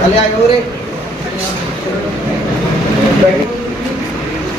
ਆ ਆਇਓ ਰੇ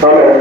ਹੈਲੋ।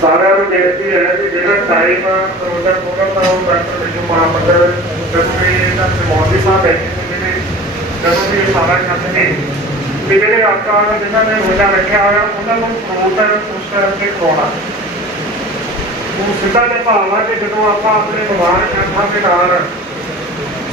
ਸਾਰਿਆਂ ਨੂੰ ਬੇਨਤੀ ਹੈ ਕਿ ਜਿਹੜਾ ਟਾਈਮ ਉਹਦਾ ਪ੍ਰੋਗਰਾਮ ਦਾ ਉਹ ਡਾਕਟਰ ਵਿਜੂ ਮਹਾਮੰਦਰ ਸਾਹਿਬ ਬੈਠੇ ਨੇ ਜਦੋਂ ਵੀ ਸਾਰਾ ਕੰਮ ਨੇ ਤੇ ਜਿਹੜੇ ਆਪਾਂ ਜਿਨ੍ਹਾਂ ਨੇ ਰੋਜ਼ਾ ਰੱਖਿਆ ਹੋਇਆ, ਉਹਨਾਂ ਨੂੰ ਪ੍ਰਮੋਟ ਉਸ ਟਾਈਮ ਤੇ ਕਰਾਉਣਾ ਉਹ ਸਿੱਧਾ ਤੇ ਭਾਵਨਾ ਕਿ ਜਦੋਂ ਆਪਾਂ ਆਪਣੇ ਮੁਬਾਰਕ ਕੰਠਾਂ ਦੇ ਨਾਲ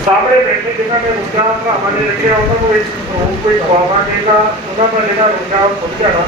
ਸਾਹਮਣੇ ਬੈਠੇ, ਜਿਨ੍ਹਾਂ ਨੇ ਰੋਜ਼ਾ ਭਰਾਵਾਂ ਨੇ ਰੱਖਿਆ, ਉਹਨਾਂ ਨੂੰ ਇੱਕ ਸਰੂਪ ਕੋਈ ਖਵਾਵਾਂਗੇ ਤਾਂ ਉਹਨਾਂ ਦਾ ਜਿਹੜਾ ਰੋਜ਼ਾ ਖੁੱਲ ਜਾਣਾ।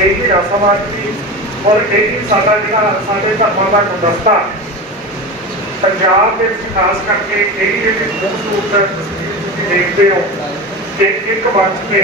ਇਹ ਵੀ ਰਸਮਾਂ ਦੀ ਔਰ ਇਹ ਵੀ ਸਾਡਾ ਜਿਹੜਾ ਸਾਡੇ ਧਰਮਾਂ ਦਾ ਗੁਲਦਸਤਾ। ਪੰਜਾਬ ਦੇ ਵਿੱਚ ਖਾਸ ਕਰਕੇ ਇਹ ਜਿਹੜੀ ਖੂਬਸੂਰਤ ਤਸਵੀਰ ਤੁਸੀਂ ਦੇਖਦੇ ਹੋ ਕਿ ਇੱਕ ਬਚ ਕੇ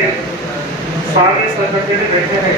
ਸਾਰੇ ਸੰਗਤ ਜਿਹੜੇ ਬੈਠੇ ਨੇ,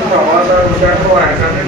ਭਰਾਵਾਂ ਦਾ ਰੋਜ਼ਾ ਖਵਾਇਆ ਜਾਂਦੇ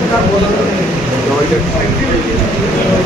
ਕਰੋ ਮੈਂ ਬੇਨਤੀ ਕਰਾਂਗਾ ਸਾਰੇ ਸਾਰਿਆਂ ਦੀ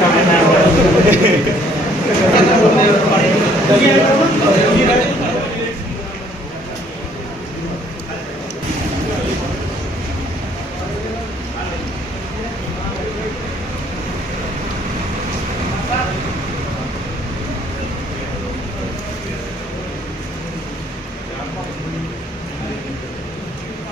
también.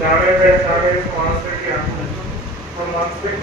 ਜਾਣੇ ਤੇ ਸਾਰੇ ਸਮਾਜ ਸੇਵੀਆਂ ਸਮਾਜ ਸੇਵੀ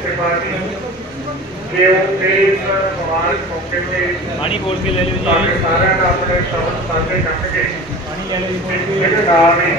ਕਿ ਉਹ ਇਸ ਸਮਾਜ ਮੌਕੇ ਤੇ ਪਾਣੀ ਕੋਲ ਕੇ ਲੈ ਲਿਓ ਸਾਡੇ ਜੀ ਸਾਰਿਆਂ ਦਾ ਆਪਣੇ ਸ਼ਬਦ ਸਾਂਝੇ ਕਰਨਗੇ ਪਾਣੀ ਲੈ ਲਿਓ ਜੀ ਕੋਲ ਕੇ ਇਹਦੇ ਨਾਲ ਨੇ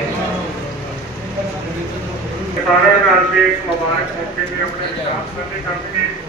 ਸਾਰਿਆਂ ਨਾਲ ਦੇ ਇਸ ਮੁਬਾਰਕ ਮੌਕੇ ਤੇ ਆਪਣੇ ਵਿਚਾਰ ਸਾਂਝੇ ਕਰਨਗੇ ਉਹਦੇ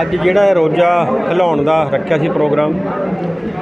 ਅੱਜ ਜਿਹੜਾ ਇਹ ਰੋਜ਼ਾ ਖਿਲਾਉਣ ਦਾ ਰੱਖਿਆ ਸੀ ਪ੍ਰੋਗਰਾਮ,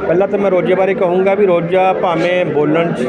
ਪਹਿਲਾਂ ਤਾਂ ਮੈਂ ਰੋਜ਼ੇ ਬਾਰੇ ਕਹੂੰਗਾ ਵੀ ਰੋਜ਼ਾ ਭਾਵੇਂ ਬੋਲਣ 'ਚ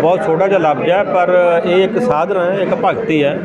ਬਹੁਤ ਛੋਟਾ ਜਿਹਾ ਲਫ਼ਜ਼ ਹੈ, ਪਰ ਇਹ ਇੱਕ ਸਾਧਨਾ ਹੈ, ਇੱਕ ਭਗਤੀ ਹੈ।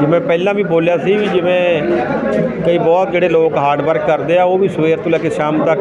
ਜਿਵੇਂ ਪਹਿਲਾਂ ਵੀ ਬੋਲਿਆ ਸੀ ਵੀ ਜਿਵੇਂ ਕਈ ਬਹੁਤ ਜਿਹੜੇ ਲੋਕ ਹਾਰਡ ਵਰਕ ਕਰਦੇ ਆ, ਉਹ ਵੀ ਸਵੇਰ ਤੋਂ ਲੈ ਕੇ ਸ਼ਾਮ ਤੱਕ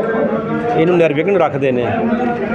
ਇਹਨੂੰ ਨਿਰਵਿਘਨ ਰੱਖਦੇ ਨੇ।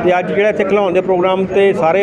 ਤੇ ਅੱਜ ਜਿਹੜਾ ਇੱਥੇ ਖਿਲਾਉਣ ਦੇ ਪ੍ਰੋਗਰਾਮ ਤੇ ਸਾਰੇ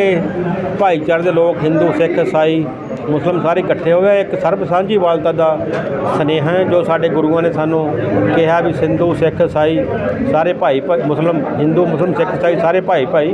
ਭਾਈਚਾਰੇ ਦੇ ਲੋਕ ਹਿੰਦੂ ਸਿੱਖ ਈਸਾਈ ਮੁਸਲਮ ਸਾਰੇ ਇਕੱਠੇ ਹੋਏ ਇੱਕ ਸਰਬ ਸਾਂਝੀ ਵਾਲਤਾ ਦਾ ਸਨੇਹਾ ਹੈ ਜੋ ਸਾਡੇ ਗੁਰੂਆਂ ਨੇ ਸਾਨੂੰ ਕਿਹਾ ਵੀ ਸਿੰਧੂ ਸਿੱਖ ਈਸਾਈ ਸਾਰੇ ਭਾਈ ਭਾਈ ਮੁਸਲਮ ਹਿੰਦੂ ਮੁਸਲਮ ਸਿੱਖ ਈਸਾਈ ਸਾਰੇ ਭਾਈ ਭਾਈ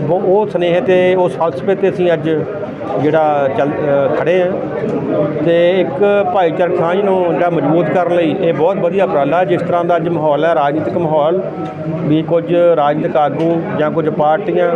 ਉਹ ਉਹ ਸਨੇਹ ਤੇ ਉਸ ਫਲਸਫੇ ਤੇ ਅਸੀਂ ਅੱਜ ਜਿਹੜਾ ਚੱਲ ਅ, ਖੜੇ ਆ। ਤੇ ਇੱਕ ਭਾਈਚਾਰਕ ਸਾਂਝ ਨੂੰ ਜਿਹੜਾ ਮਜ਼ਬੂਤ ਕਰਨ ਲਈ ਇਹ ਬਹੁਤ ਵਧੀਆ ਉਪਰਾਲਾ ਜਿਸ ਤਰ੍ਹਾਂ ਦਾ ਅੱਜ ਮਾਹੌਲ ਹੈ ਰਾਜਨੀਤਿਕ ਮਾਹੌਲ ਵੀ ਕੁਝ ਰਾਜਨੀਤਿਕ ਆਗੂ ਜਾਂ ਕੁਝ ਪਾਰਟੀਆਂ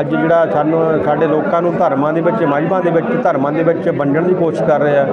ਅੱਜ ਜਿਹੜਾ ਸਾਨੂੰ ਸਾਡੇ ਲੋਕਾਂ ਨੂੰ ਧਰਮਾਂ ਦੇ ਵਿੱਚ ਮਜ਼ਹਬਾਂ ਦੇ ਵਿੱਚ ਧਰਮਾਂ ਦੇ ਵਿੱਚ ਵੰਡਣ ਦੀ ਕੋਸ਼ਿਸ਼ ਕਰ ਰਹੇ ਆ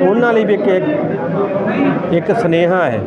ਉਹਨਾਂ ਲਈ ਵੀ ਇੱਕ ਇੱਕ- ਸਨੇਹਾ ਹੈ।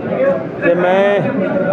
ਤੇ ਮੈਂ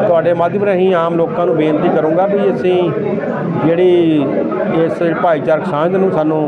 ਤੁਹਾਡੇ ਮਾਧਿਅਮ ਰਾਹੀਂ ਆਮ ਲੋਕਾਂ ਨੂੰ ਬੇਨਤੀ ਕਰੂੰਗਾ ਵੀ ਅਸੀਂ ਜਿਹੜੀ ਇਸ ਭਾਈਚਾਰਕ ਸਾਂਝ ਨੂੰ ਸਾਨੂੰ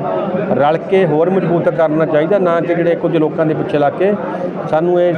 ਰਲ ਕੇ ਹੋਰ ਮਜ਼ਬੂਤ ਕਰਨਾ ਚਾਹੀਦਾ ਨਾ ਕਿ ਜਿਹੜੇ ਕੁਝ ਲੋਕਾਂ ਦੇ ਪਿੱਛੇ ਲੱਗ ਕੇ ਸਾਨੂੰ ਇਹ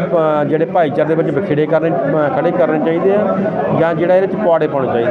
ਜਿਹੜੇ ਭਾਈਚਾਰੇ ਦੇ ਵਿੱਚ ਵਿਖੇੜੇ ਕਰਨੇ ਅ, ਖੜੇ ਕਰਨੇ ਚਾਹੀਦੇ ਆ ਜਾਂ ਜਿਹੜਾ ਇਹਦੇ ਵਿੱਚ ਪੌੜੇ ਪਾਉਣੇ ਚਾਹੀਦੇ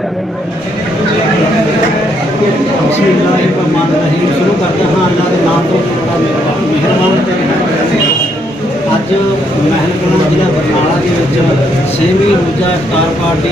ਬਿਸਮਿਲ੍ਲਾਹਿਰਰਹਿਮਾਨਿਰਰਹੀਮ ਸ਼ੁਰੂ ਕਰਦੇ ਹਾਂ ਅੱਲਾਹ ਦੇ ਨਾਮ ਤੋਂ ਮਿਹਰਬਾਨ ਤੇ ਅੱਜ ਮਹਿਲ ਜ਼ਿਲ੍ਹਾ ਬਰਨਾਲਾ ਦੇ ਵਿੱਚ ਛੇਵੀਂ ਰੋਜ਼ਾ ਇਫਤਾਰ ਪਾਰਟੀ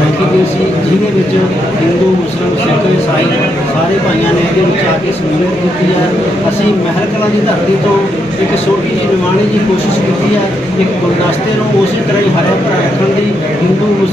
ਰੱਖੀ ਗਈ ਸੀ, ਜਿਹਦੇ ਵਿੱਚ ਹਿੰਦੂ, ਮੁਸਲਿਮ, ਸਿੱਖ, ਇਸਾਈ ਸਾਰੇ ਭਾਈਆਂ ਨੇ ਇਹਦੇ ਵਿੱਚ ਆ ਕੇ ਸ਼ਮੂਲੀਅਤ ਕੀਤੀ ਹੈ। ਅਸੀਂ ਮਹਿਲਕਲਾਂ ਦੀ ਧਰਤੀ ਤੋਂ ਇੱਕ ਛੋਟੀ ਜਿਹੀ ਨਿਮਾਣੀ ਦੀ ਕੋਸ਼ਿਸ਼ ਕੀਤੀ ਹੈ, ਇੱਕ ਗੁਲਦਸਤੇ ਨੂੰ ਉਸੇ ਤਰ੍ਹਾਂ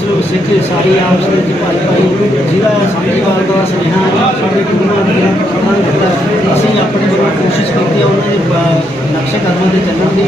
ਹੀ ਹਰਾ ਭਰਾ ਰੱਖਣ ਦੀ ਸਿੱਖ ਈਸਾਈ ਆਪਸ ਵਿੱਚ ਭਾਈ ਭਾਈ। ਜਿਹਦਾ ਸਾਂਝੀਵਾਲ ਦਾ ਸੁਨੇਹਾ ਸਾਡੇ ਗੁਰੂਆਂ ਨੇ ਉਹਨਾਂ ਦਿੱਤਾ ਅਸੀਂ ਆਪਣੇ ਵੱਲੋਂ ਕੋਸ਼ਿਸ਼ ਕੀਤੀ ਹੈ ਉਹਨਾਂ ਦੇ ਅਹ, ਨਕਸ਼ੇ ਕਦਮਾਂ ਤੇ ਚੱਲਣ ਦੀ।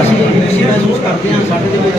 ਅਸੀਂ ਖੁਸ਼ੀ ਮਹਿਸੂਸ ਕਰਦੇ ਹਾਂ ਸਾਡੇ ਦੇ ਵਿੱਚ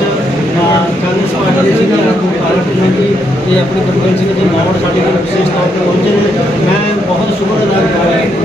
ਕਾਂਗਰਸ ਪਾਰਟੀ ਦੇ ਸੀਨੀਅਰ ਆਗੂ ਕਾਲਟ ਜੀ ਤੇ ਆਪਣੀ ਗੁਰਬਖਸ਼ ਸਿੰਘ ਜੀ ਮੌੜ ਸਾਡੇ ਕੋਲ ਵਿਸ਼ੇਸ਼ ਤੌਰ ਤੇ ਪਹੁੰਚੇ ਨੇ ਮੈਂ ਬਹੁਤ ਸ਼ੁਕਰਗੁਜ਼ਾਰ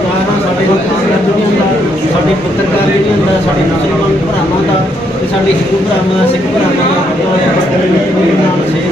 ਹਾਂ ਸਾਡੇ ਕਾਂਗਰਸ ਯੂਨੀਅਨ ਦਾ ਸਾਡੇ ਪੱਤਰਕਾਰ ਯੂਨੀਅਨ ਹੁੰਦਾ, ਸਾਡੇ ਮੁਸਲਮਾਨ ਭਰਾਵਾਂ ਦਾ ਤੇ ਸਾਡੇ ਹਿੰਦੂ ਭਰਾਵਾਂ ਦਾ ਸਿੱਖ ਭਰਾਵਾਂ ਦਾ ਗੁਰਦੁਆਰਾ ਪ੍ਰਬੰਧਕ ਕਮੇਟੀ ਨਾਲ ਸੇਠ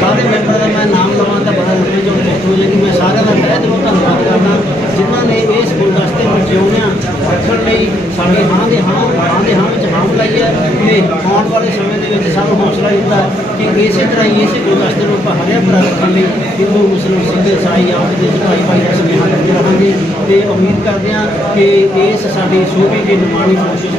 ਸਾਰੇ ਮੈਂਬਰਾਂ ਦਾ ਮੈਂ ਨਾਮ ਲਵਾਂ ਤਾਂ ਬੜਾ ਲੰਬੇ ਜੋ ਟੈਸਟ ਹੋ ਜਾਏਗੀ ਮੈਂ ਸਾਰਿਆਂ ਦਾ ਤਹਿ ਦਿਲੋਂ ਧੰਨਵਾਦ ਕਰਦਾ, ਜਿਨ੍ਹਾਂ ਨੇ ਇਸ ਗੁਲਦਸਤੇ ਨੂੰ ਜਿਉਣਿਆ ਰੱਖਣ ਲਈ ਸਾਡੀ ਹਾਂ ਦੇ ਹਾਂ ਹਾਂ ਦੇ ਹਾਂ ਵਿੱਚ ਹਾਂ ਮਿਲਾਈ ਹੈ ਤੇ ਆਉਣ ਵਾਲੇ ਸਮੇਂ ਦੇ ਵਿੱਚ ਸਾਨੂੰ ਹੌਸਲਾ ਦਿੱਤਾ ਕਿ ਇਸੇ ਤਰ੍ਹਾਂ ਹੀ ਇਸੇ ਗੁਲਦਸਤੇ ਨੂੰ ਆਪਾਂ ਹਰਿਆ ਭਰਾ ਰੱਖਣ ਲਈ ਹਿੰਦੂ ਮੁਸਲਿਮ ਸਿੱਖ ਈਸਾਈ ਆਪਸ ਦੇ ਭਾਈ ਭਾਈ ਦਾ ਸਮੇਂ ਕਰਦੇ ਰਹਾਂਗੇ ਤੇ ਉਮੀਦ ਕਰਦੇ ਹਾਂ ਕਿ ਇਸ ਸਾਡੀ ਸੂਬੇ ਦੀ ਨਿਰਮਾਣੀ ਕੋਸ਼ਿਸ਼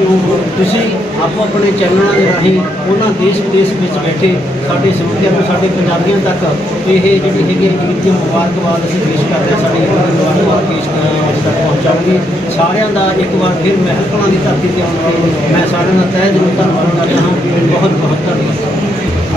ਨੂੰ ਤੁਸੀਂ ਆਪੋ ਆਪਣੇ ਚੈਨਲਾਂ ਦੇ ਰਾਹੀਂ ਉਹਨਾਂ ਦੇਸ਼ ਵਿਦੇਸ਼ ਵਿੱਚ ਬੈਠੇ ਸਾਡੇ ਸਮੁੰਦਰ ਨੂੰ ਸਾਡੇ ਪੰਜਾਬੀਆਂ ਤੱਕ ਇਹ ਜਿਹੜੀ ਹੈਗੀ ਹੈ ਈਦ ਦੀ ਮੁਬਾਰਕਬਾਦ ਅਸੀਂ ਪੇਸ਼ ਕਰਦੇ ਹਾਂ, ਸਾਡੇ ਈਦ ਮੁਬਾਰਕਬਾਦ ਪੇਸ਼ ਕਰਨ ਅੱਜ ਤੱਕ ਪਹੁੰਚਾਉਂਗੇ ਸਾਰਿਆਂ ਦਾ ਇੱਕ ਵਾਰ ਫਿਰ ਮੈਂ ਮਹਿਲਕਲਾਂ ਦੀ ਧਰਤੀ ਤੇ ਆਉਣ ਤੇ ਮੈਂ ਸਾਰਿਆਂ ਦਾ ਤਹਿ ਦਿਲੋਂ ਧੰਨਵਾਦ ਕਰਦਾ ਹਾਂ। ਬਹੁਤ ਬਹੁਤ ਧੰਨਵਾਦ।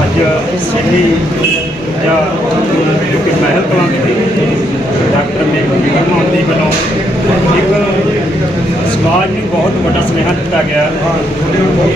ਅੱਜ ਸਿੱਧੀ ਜਾਂ ਜੋ ਕਿ ਮਹਿਲ ਕਲਾਂ ਦੇ ਡਾਕਟਰ ਮੇਰੀ ਮਹਿਮਾਨ ਦੀ ਵੱਲੋਂ ਇੱਕ ਸਮਾਜ ਨੂੰ ਬਹੁਤ ਵੱਡਾ ਸੁਨੇਹਾ ਦਿੱਤਾ ਗਿਆ।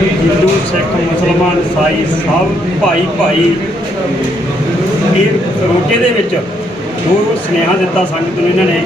ਹਿੰਦੂ, ਸਿੱਖ, ਮੁਸਲਮਾਨ ਈਸਾਈ ਸਭ ਭਾਈ ਭਾਈ ਇਹ ਰੋਕੇ ਦੇ ਵਿੱਚ ਜੋ ਸੁਨੇਹਾ ਦਿੱਤਾ ਸੰਗਤ ਨੂੰ ਇਹਨਾਂ ਨੇ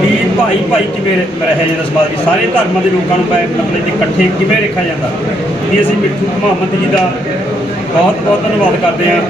ਵੀ ਭਾਈ ਭਾਈ ਕਿਵੇਂ ਰਹਿਆ ਜਾਂਦਾ ਸਮਾਜ ਵਿੱਚ, ਸਾਰੇ ਧਰਮਾਂ ਦੇ ਲੋਕਾਂ ਨੂੰ ਪੈ- ਮਤਲਬ ਕਿ ਇਕੱਠੇ ਕਿਵੇਂ ਰੱਖਿਆ ਜਾਂਦਾ। ਵੀ ਅਸੀਂ ਮਿੱਠੂ ਮੁਹੰਮਦ ਜੀ ਦਾ ਬਹੁਤ ਬਹੁਤ ਧੰਨਵਾਦ ਕਰਦੇ ਹਾਂ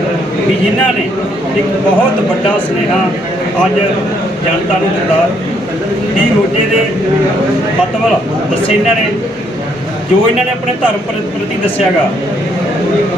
ਵੀ ਜਿਨ੍ਹਾਂ ਨੇ ਇੱਕ ਬਹੁਤ ਵੱਡਾ ਸੁਨੇਹਾ ਅੱਜ ਜਨਤਾ ਨੂੰ ਦਿੱਤਾ। ਵੀ ਰੋਜੇ ਦੇ ਮਤਵਲ ਦੱਸੇ ਇਹਨਾਂ ਨੇ, ਜੋ ਇਹਨਾਂ ਨੇ ਆਪਣੇ ਧਰਮ ਪ੍ਰ- ਪ੍ਰਤੀ ਦੱਸਿਆਗਾ,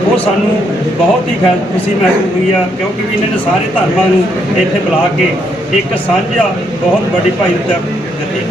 ਉਹ ਸਾਨੂੰ ਬਹੁਤ ਹੀ ਖੁਸ਼ੀ ਮਹਿਸੂਸ ਹੋਈ ਆ, ਕਿਉਂਕਿ ਵੀ ਇਹਨਾਂ ਨੇ ਸਾਰੇ ਧਰਮਾਂ ਨੂੰ ਇੱਥੇ ਬੁਲਾ ਕੇ ਇੱਕ ਸਾਂਝਾ ਬਹੁਤ ਵੱਡੀ ਭਾਈਚਾਰਕ ਦਿੱਤੀ।